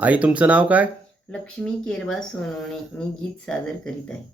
आई तुमचं नाव काय? लक्ष्मी केरबा सोनवणे. मी गीत सादर करीत आहे.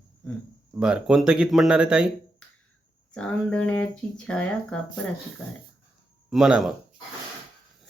बर. कोणतं गीत म्हणणार आहे ताई चांदण्याची छाया कापराची काया. म्हणा मग.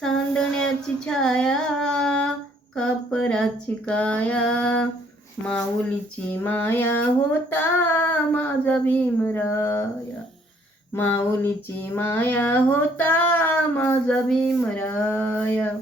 चांदण्याची छाया कापराची काया. माऊलीची माया होता माझा भीमराया. माऊलीची माया होता माझा भीमराया.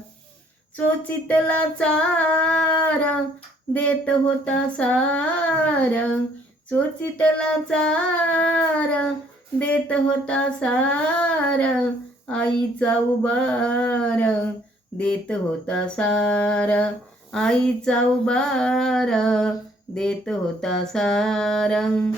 चोचितला चारा देत होता सारा. चोचितला चारा देत होता सारा. आईचा उबारा देत होता सारा. आईचा उबारा देत होता सारा.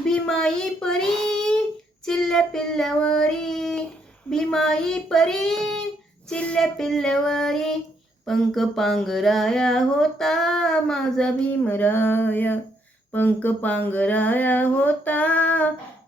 भीमाई परी चिल्ल्या पिल्ल्यावरी. भीमाई परी चिल्ल्या पिल्ल्यावरी. पंख पांगराया होता माझा भीमराया. पंख पांगराया होता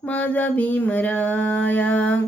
माझा भीमराया.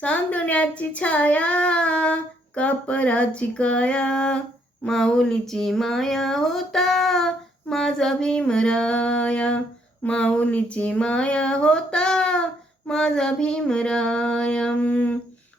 चांदण्याची छाया कापराची काया. माऊलीची माया होता माझा भीमराया. माऊलीची माया होता माझा भीमराया.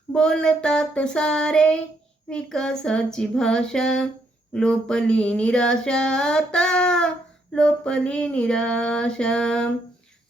बोलतात सारे विकासाची भाषा लोपली निराशा आता लोपली निराशा.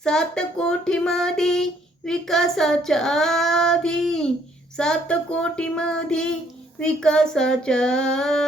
सात कोटीमध्ये विकासाच्या आधी सात कोटीमध्ये विकासाच्या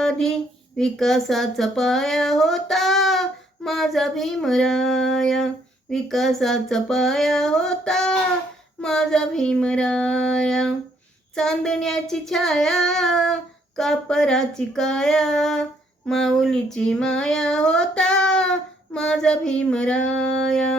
आधी विकासाचा पाया होता माझा भीमराया. विकासाचा पाया होता माझा भीमराया. चांदण्याची छाया कापराची काया माऊलीची माया होता माझा भीमराया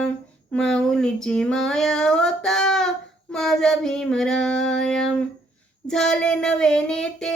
माऊलीची माया होता माझा भीमराया झाले नवे नेते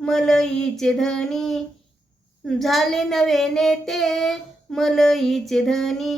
मलईचे धनी. झाले नवे नेते मलईचे धनी.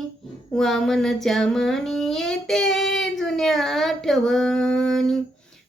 वामनच्या मनी येते जुन्या आठवणी.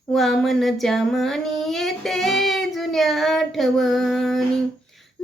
वामनच्या मनी येते जुन्या आठवणी.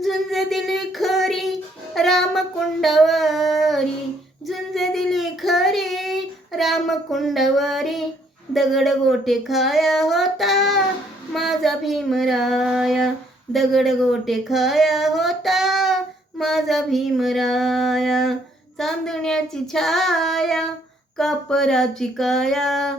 झुंज दिली खरी रामकुंडवारी. झुंज दिली खरी रामकुंडवारी. दगड गोटे खाया होता माझा भीमराया दगड गोटे खाया होता माझा भीमराया चांदण्याची छाया कापराची काया.